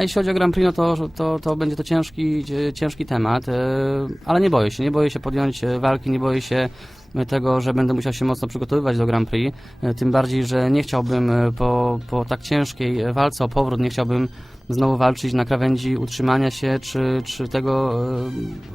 A jeśli chodzi o Grand Prix, no to, to, to będzie to ciężki, ciężki temat, e, ale nie boję się, nie boję się podjąć e, walki, nie boję się tego, że będę musiał się mocno przygotowywać do Grand Prix, e, tym bardziej, że nie chciałbym po, po tak ciężkiej walce o powrót, nie chciałbym znowu walczyć na krawędzi utrzymania się, czy, czy tego,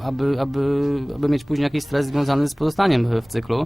aby, aby, aby mieć później jakiś stres związany z pozostaniem w cyklu.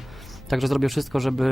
Także zrobię wszystko, żeby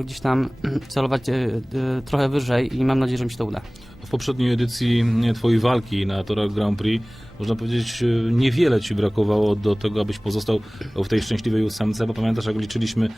e, gdzieś tam celować e, e, trochę wyżej i mam nadzieję, że mi się to uda. W poprzedniej edycji e, Twojej walki na torach Grand Prix, można powiedzieć, niewiele Ci brakowało do tego, abyś pozostał w tej szczęśliwej ósemce, bo pamiętasz, jak liczyliśmy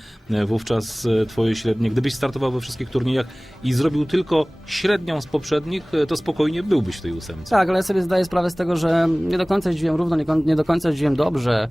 wówczas Twoje średnie. Gdybyś startował we wszystkich turniejach i zrobił tylko średnią z poprzednich, to spokojnie byłbyś w tej ósemce. Tak, ale ja sobie zdaję sprawę z tego, że nie do końca jeździłem równo, nie, do końca jeździłem dobrze.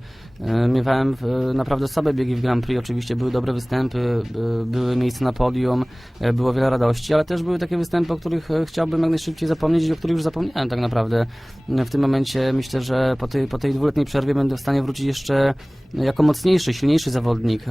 Miewałem naprawdę słabe biegi w Grand Prix, oczywiście były dobre występy, e, były miejsca na podium, e, było wiele radości, ale też były takie występy, o których e, chciałbym jak najszybciej zapomnieć i o których już zapomniałem tak naprawdę. W tym momencie myślę, że po tej, po tej dwuletniej przerwie będę w stanie wrócić jeszcze jako mocniejszy, silniejszy zawodnik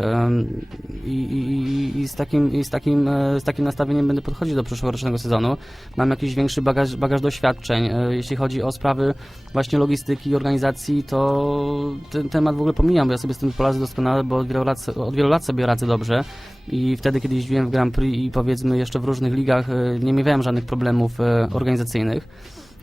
i, i, i, z, takim, i z, takim, z takim nastawieniem będę podchodzić do przyszłorocznego sezonu. Mam jakiś większy bagaż, bagaż doświadczeń. Jeśli chodzi o sprawy właśnie logistyki i organizacji, to ten temat w ogóle pomijam, bo ja sobie z tym poradzę doskonale, bo od wielu lat, od wielu lat sobie radzę dobrze i wtedy, kiedy jeździłem w Grand Prix i powiedzmy jeszcze w różnych ligach, e, nie miałem żadnych problemów e, organizacyjnych.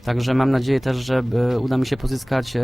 Także mam nadzieję też, że e, uda mi się pozyskać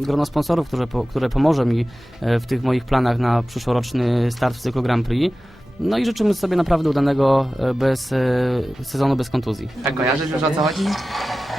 grono sponsorów, które, które pomoże mi w tych moich planach na przyszłoroczny start w cyklu Grand Prix. No i życzymy sobie naprawdę udanego bez, sezonu bez kontuzji. A kojarzysz już o co chodzi?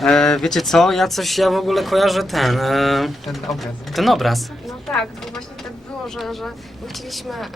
E, wiecie co, ja coś, ja w ogóle kojarzę ten, e, Ten obraz. ten obraz. No tak, bo właśnie tak było, że, że my chcieliśmy e,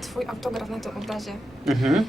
twój autograf na tym obrazie. Mhm.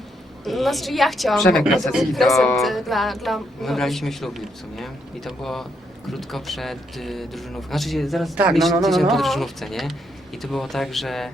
No, znaczy ja chciałam, Przebieg bo to był prezent e, dla... dla Wybraliśmy ślub w sumie i to było krótko przed y, drużynówką. Znaczy się zaraz Tak, no, no, no, tydzień no. po drużynówce, nie? I to było tak, że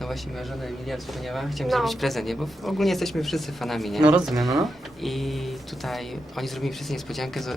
no właśnie moja żona Emilia wspomniała, chciałem No. zrobić prezent, nie? Bo ogólnie jesteśmy wszyscy fanami, nie? No rozumiem, no. I tutaj oni zrobili wszyscy niespodziankę, z, y,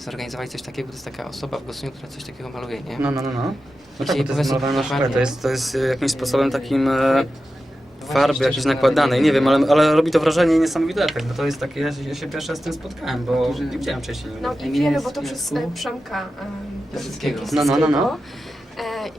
zorganizowali coś takiego, bo to jest taka osoba w Gosuniu, która coś takiego maluje, nie? No, no, no, no. No tak, bo to jest malowane na szkle, to jest, to jest e, jakimś sposobem takim e, No właśnie, farby szczerze, jakiejś nawet nakładanej, nie wiem, ale, ale robi to wrażenie i niesamowity efekt, bo to jest takie, ja, się- ja się pierwszy raz z tym spotkałem, bo Duży- nie widziałem wcześniej. No i Emilia wiemy, bo to z przez e, Przemka e, Piaseckiego. No, no, no, no.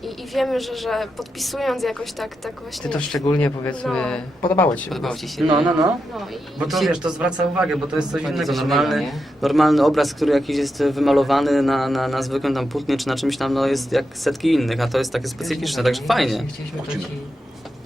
I, I wiemy, że, że podpisując jakoś tak, tak właśnie... Ty to szczególnie powiedzmy... No. Podobało Ci się? Podobało Ci się, No, no, no. No i... Bo to wiesz, to zwraca uwagę, bo to jest coś Dokładnie innego. coś Normalny, normalny obraz, który jakiś jest wymalowany na, na, na zwykłym tam płótnie czy na czymś tam, no jest jak setki innych, a to jest takie specyficzne, także fajnie. Chcieliśmy to ci...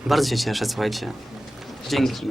Bardzo się cieszę, słuchajcie. Dzięki.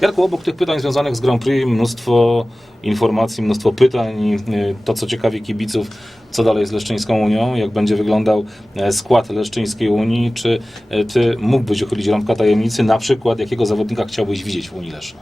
Jarku, obok tych pytań związanych z Grand Prix mnóstwo informacji, mnóstwo pytań y, to, co ciekawi kibiców, co dalej z Leszczyńską Unią, jak będzie wyglądał e, skład Leszczyńskiej Unii, czy e, ty mógłbyś uchylić rąbka tajemnicy, na przykład jakiego zawodnika chciałbyś widzieć w Unii Leszna?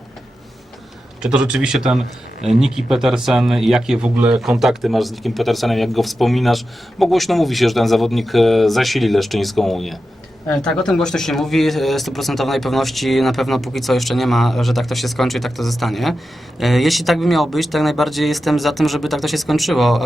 Czy to rzeczywiście ten e, Niki Petersen, jakie w ogóle kontakty masz z Nikim Petersenem, jak go wspominasz? Bo głośno mówi się, że ten zawodnik zasili Leszczyńską Unię. E, Tak, o tym głośno się mówi. e, Stuprocentowej pewności na pewno póki co jeszcze nie ma, że tak to się skończy i tak to zostanie. E, Jeśli tak by miało być, tak najbardziej jestem za tym, żeby tak to się skończyło.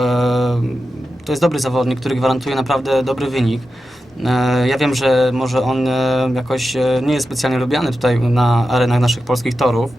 To jest dobry zawodnik, który gwarantuje naprawdę dobry wynik. Ja wiem, że może on jakoś nie jest specjalnie lubiany tutaj na arenach naszych polskich torów,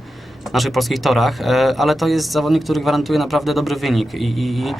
naszych polskich torach, ale to jest zawodnik, który gwarantuje naprawdę dobry wynik i, i,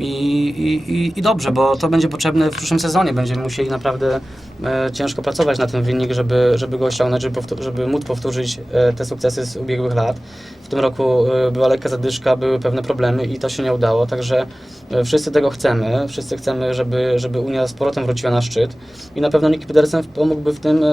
i, i, i, dobrze, bo to będzie potrzebne w przyszłym sezonie. Będziemy musieli naprawdę e, ciężko pracować na ten wynik, żeby, żeby go osiągnąć, żeby, powtó- żeby móc powtórzyć e, te sukcesy z ubiegłych lat. W tym roku e, była lekka zadyszka, były pewne problemy i to się nie udało, także e, wszyscy tego chcemy. Wszyscy chcemy, żeby, żeby Unia z powrotem wróciła na szczyt i na pewno Nicky Pedersen pomógłby w tym e,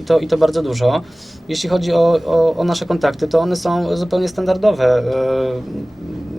i to, i to bardzo dużo. Jeśli chodzi o, o, o nasze kontakty, to one są zupełnie standardowe. E,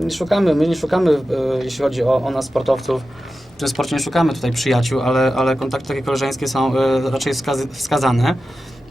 Nie szukamy, my nie szukamy, e, jeśli chodzi o, o nas sportowców, czy sporcie nie szukamy tutaj przyjaciół, ale, ale kontakty takie koleżeńskie są e, raczej wskazane.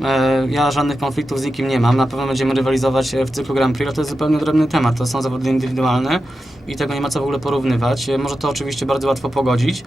E, Ja żadnych konfliktów z nikim nie mam. Na pewno będziemy rywalizować w cyklu Grand Prix, ale to jest zupełnie odrębny temat. To są zawody indywidualne i tego nie ma co w ogóle porównywać. Może to oczywiście bardzo łatwo pogodzić.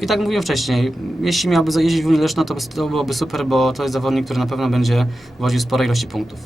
I tak mówiłem wcześniej, jeśli miałby zajeździć w Unii Leszno, to, to byłoby super, bo to jest zawodnik, który na pewno będzie woził spore ilości punktów.